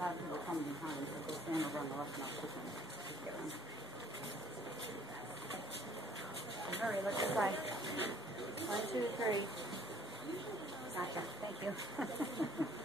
Come behind, so go stand over on the left and I'll push him. Just. Hurry, let's go by. One, two, three. Gotcha, thank you.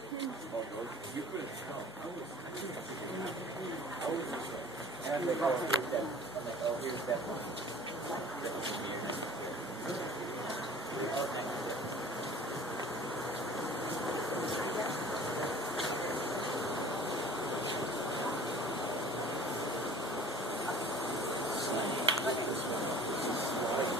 And they go, here's that, I'm like, oh, here's that one.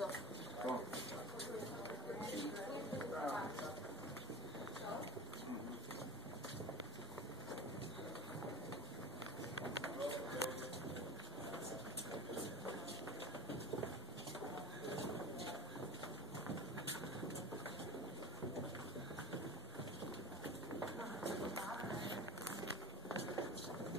Thank you.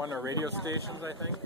One of the radio stations, I think.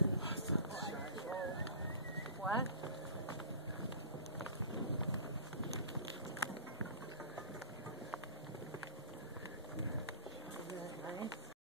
What?